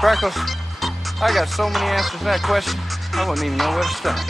Freckles, I got so many answers to that question, I wouldn't even know where to start.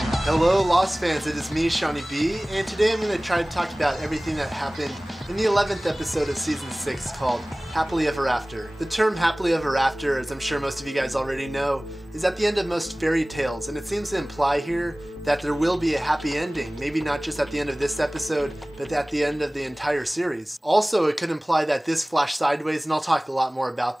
Hello, Lost fans. It is me, Seanie B, and today I'm going to try to talk about everything that happened in the 11th episode of season 6 called Happily Ever After. The term happily ever after, as I'm sure most of you guys already know, is at the end of most fairy tales, and it seems to imply here that there will be a happy ending, maybe not just at the end of this episode, but at the end of the entire series. Also, it could imply that this Flash Sideways, and I'll talk a lot more about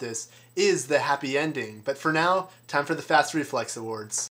this, is the happy ending. But for now, time for the Fast Reflex Awards.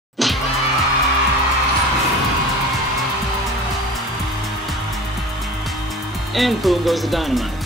And boom goes the dynamite.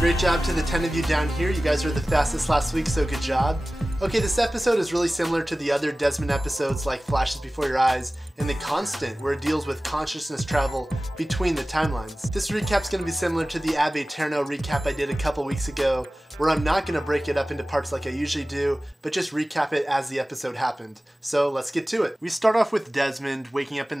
Great job to the 10 of you down here. You guys were the fastest last week, so good job. Okay, this episode is really similar to the other Desmond episodes like Flashes Before Your Eyes and The Constant, where it deals with consciousness travel between the timelines. This recap's going to be similar to the Ab Aeterno recap I did a couple weeks ago, where I'm not going to break it up into parts like I usually do, but just recap it as the episode happened. So let's get to it. We start off with Desmond waking up in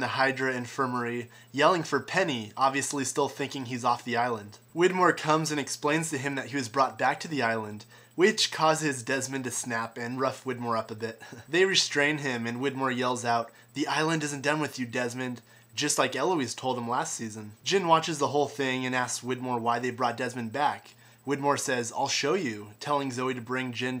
the Hydra infirmary, yelling for Penny, obviously still thinking he's off the island. Widmore comes and explains to him that he was brought back to the island, which causes Desmond to snap and rough Widmore up a bit. they restrain him, and Widmore yells out, The island isn't done with you, Desmond, just like Eloise told him last season. Jin watches the whole thing and asks Widmore why they brought Desmond back. Widmore says, I'll show you, telling Zoe to bring Jin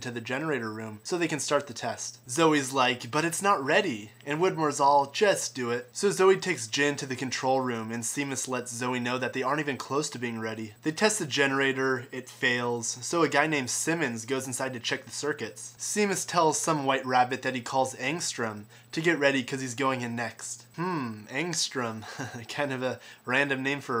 to the generator room so they can start the test. Zoe's like, but it's not ready. And Widmore's all, just do it. So Zoe takes Jin to the control room and Seamus lets Zoe know that they aren't even close to being ready. They test the generator, it fails, so a guy named Simmons goes inside to check the circuits. Seamus tells some white rabbit that he calls Angstrom to get ready because he's going in next. Hmm, Angstrom, kind of a random name for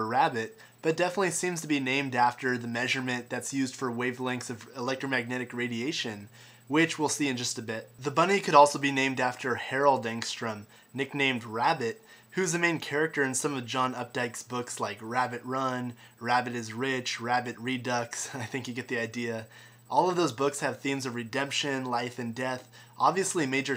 a rabbit but definitely seems to be named after the measurement that's used for wavelengths of electromagnetic radiation, which we'll see in just a bit. The bunny could also be named after Harold Angstrom, nicknamed Rabbit, who's the main character in some of John Updike's books like Rabbit Run, Rabbit is Rich, Rabbit Redux. I think you get the idea. All of those books have themes of redemption, life, and death, obviously major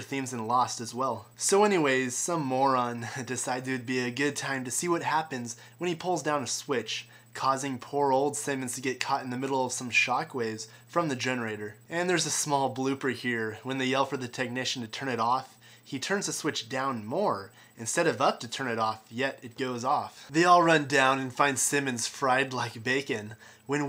themes in Lost as well. So anyways, some moron decides it would be a good time to see what happens when he pulls down a switch, causing poor old Simmons to get caught in the middle of some shockwaves from the generator. And there's a small blooper here. When they yell for the technician to turn it off, he turns the switch down more instead of up to turn it off, yet it goes off. They all run down and find Simmons fried like bacon when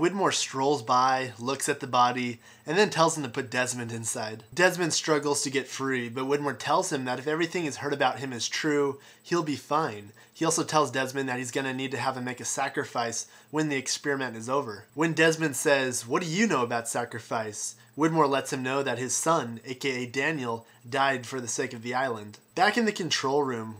Widmore strolls by, looks at the body, and then tells him to put Desmond inside. Desmond struggles to get free, but Widmore tells him that if everything he's heard about him is true, he'll be fine. He also tells Desmond that he's to need to have him make a sacrifice when the experiment is over. When Desmond says, What do you know about sacrifice? Widmore lets him know that his son, aka Daniel, died for the sake of the island. Back in the control room,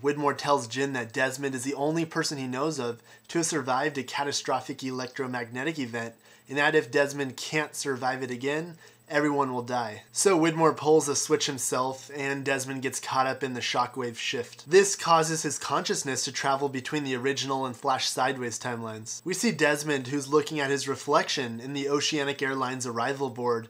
Widmore tells Jin that Desmond is the only person he knows of to have survived a catastrophic electromagnetic event, and that if Desmond can't survive it again, everyone will die. So Widmore pulls a switch himself, and Desmond gets caught up in the shockwave shift. This causes his consciousness to travel between the original and Flash Sideways timelines. We see Desmond, who's looking at his reflection in the Oceanic Airlines arrival board,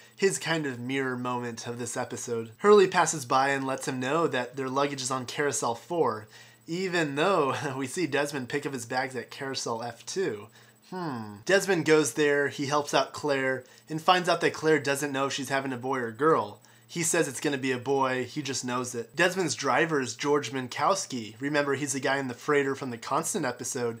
his kind of mirror moment of this episode. Hurley passes by and lets him know that their luggage is on Carousel 4, even though we see Desmond pick up his bags at Carousel F2. Hmm. Desmond goes there, he helps out Claire, and finds out that Claire doesn't know if she's having a boy or girl. He says it's going to be a boy, he just knows it. Desmond's driver is George Minkowski. Remember, he's the guy in the freighter from the Constant episode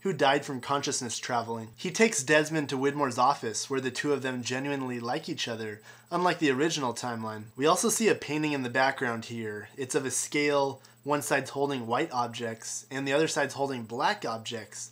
who died from consciousness traveling. He takes Desmond to Widmore's office, where the two of them genuinely like each other, unlike the original timeline. We also see a painting in the background here. It's of a scale, one side's holding white objects, and the other side's holding black objects.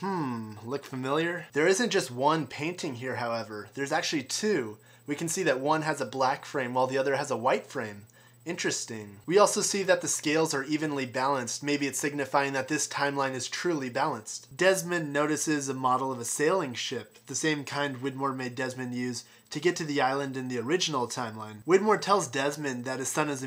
Hmm, look familiar? There isn't just one painting here, however. There's actually two. We can see that one has a black frame while the other has a white frame. Interesting. We also see that the scales are evenly balanced. Maybe it's signifying that this timeline is truly balanced. Desmond notices a model of a sailing ship, the same kind Widmore made Desmond use to get to the island in the original timeline. Widmore tells Desmond that his son is a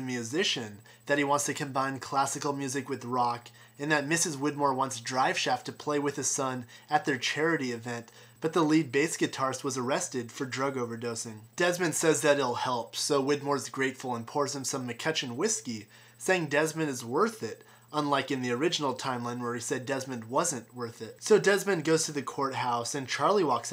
musician, that he wants to combine classical music with rock, and that Mrs. Widmore wants Driveshaft to play with his son at their charity event, but the lead bass guitarist was arrested for drug overdosing. Desmond says that it'll help, so Widmore's grateful and pours him some MacCutcheon whiskey, saying Desmond is worth it, unlike in the original timeline where he said Desmond wasn't worth it. So Desmond goes to the courthouse and Charlie walks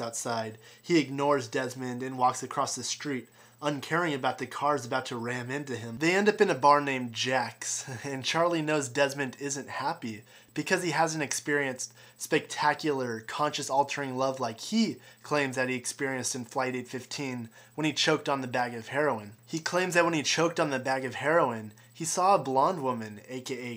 outside. He ignores Desmond and walks across the street, uncaring about the cars about to ram into him. They end up in a bar named Jack's, and Charlie knows Desmond isn't happy because he hasn't experienced spectacular, conscious altering love like he claims that he experienced in Flight 815 when he choked on the bag of heroin. He claims that when he choked on the bag of heroin, he saw a blonde woman, aka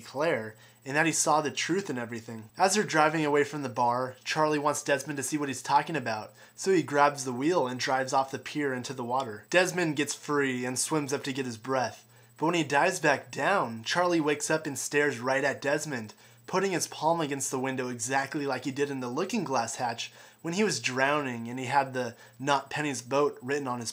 Claire, and that he saw the truth in everything. As they're driving away from the bar, Charlie wants Desmond to see what he's talking about, so he grabs the wheel and drives off the pier into the water. Desmond gets free and swims up to get his breath, but when he dives back down, Charlie wakes up and stares right at Desmond, putting his palm against the window exactly like he did in the looking glass hatch when he was drowning and he had the Not Penny's boat written on his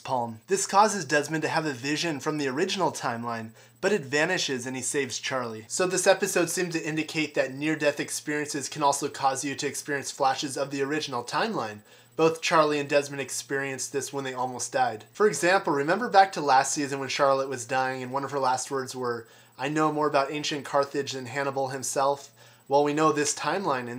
palm. This causes Desmond to have a vision from the original timeline, but it vanishes and he saves Charlie. So this episode seemed to indicate that near-death experiences can also cause you to experience flashes of the original timeline. Both Charlie and Desmond experienced this when they almost died. For example, remember back to last season when Charlotte was dying and one of her last words were, I know more about ancient Carthage than Hannibal himself? Well, we know this timeline, in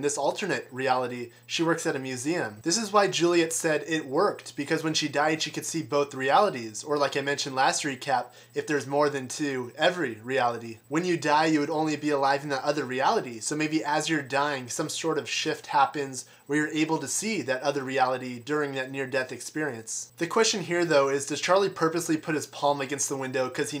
this alternate reality, she works at a museum. This is why Juliet said it worked, because when she died, she could see both realities. Or, like I mentioned last recap, if there's more than two, every reality. When you die, you would only be alive in that other reality. So maybe as you're dying, some sort of shift happens where you're able to see that other reality during that near death experience. The question here, though, is does Charlie purposely put his palm against the window because he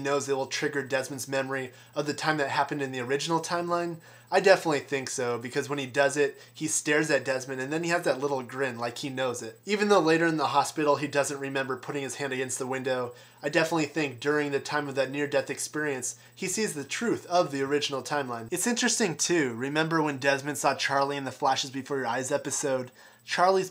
knows it will trigger Desmond's memory of the time that happened in the original timeline? I definitely think so because when he does it, he stares at Desmond and then he has that little grin like he knows it. Even though later in the hospital he doesn't remember putting his hand against the window, I definitely think during the time of that near death experience, he sees the truth of the original timeline. It's interesting too. Remember when Desmond saw Charlie in the Flashes Before Your Eyes episode? Charlie's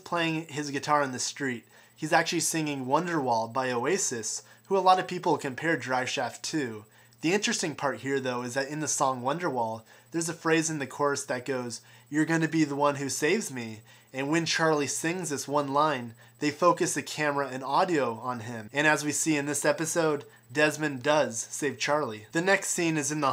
playing his guitar in the street. He's actually singing Wonderwall by Oasis, who a lot of people compare Driveshaft to. The interesting part here, though, is that in the song Wonderwall, there's a phrase in the chorus that goes, You're going to be the one who saves me. And when Charlie sings this one line, they focus the camera and audio on him. And as we see in this episode, Desmond does save Charlie. The next scene is in the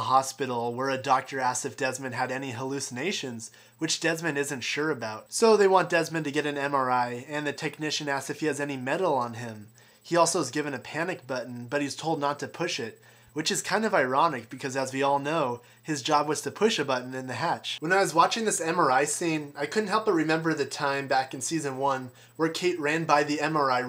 hospital where a doctor asks if Desmond had any hallucinations, which Desmond isn't sure about. So they want Desmond to get an MRI, and the technician asks if he has any metal on him. He also is given a panic button, but he's told not to push it which is kind of ironic because as we all know, his job was to push a button in the hatch. When I was watching this MRI scene, I couldn't help but remember the time back in season 1 where Kate ran by the MRI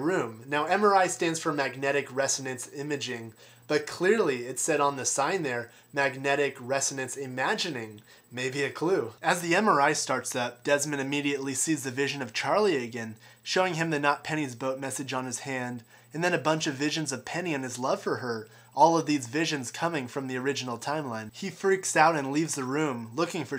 room. Now MRI stands for magnetic resonance imaging, but clearly it said on the sign there, magnetic resonance imagining. Maybe a clue. As the MRI starts up, Desmond immediately sees the vision of Charlie again, showing him the Not Penny's boat message on his hand, and then a bunch of visions of Penny and his love for her, all of these visions coming from the original timeline. He freaks out and leaves the room, looking for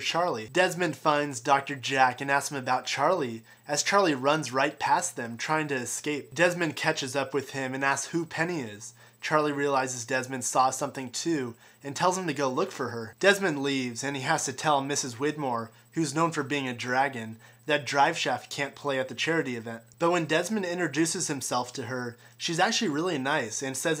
Charlie. Desmond finds Dr. Jack and asks him about Charlie, as Charlie runs right past them, trying to escape. Desmond catches up with him and asks who Penny is. Charlie realizes Desmond saw something too and tells him to go look for her. Desmond leaves and he has to tell Mrs. Widmore, who's known for being a dragon, that Driveshaft can't play at the charity event. But when Desmond introduces himself to her, she's actually really nice and says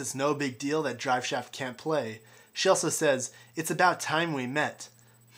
it's no big deal that Driveshaft can't play. She also says, It's about time we met.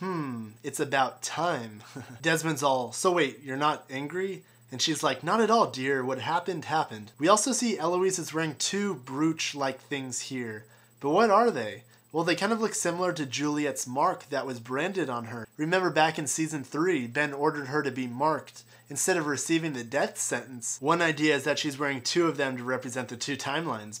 Hmm, it's about time. Desmond's all, So wait, you're not angry? And she's like, Not at all, dear. What happened, happened. We also see Eloise is wearing two brooch like things here. But what are they? Well, they kind of look similar to Juliet's mark that was branded on her. Remember back in season 3, Ben ordered her to be marked instead of receiving the death sentence. One idea is that she's wearing two of them to represent the two timelines,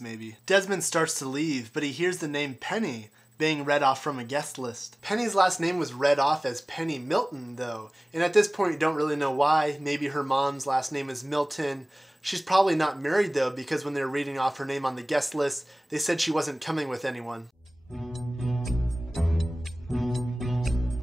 maybe. Desmond starts to leave, but he hears the name Penny being read off from a guest list. Penny's last name was read off as Penny Milton, though, and at this point you don't really know why. Maybe her mom's last name is Milton. She's probably not married, though, because when they were reading off her name on the guest list, they said she wasn't coming with anyone.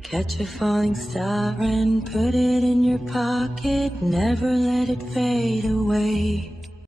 Catch a falling star and put it in your pocket, never let it fade away.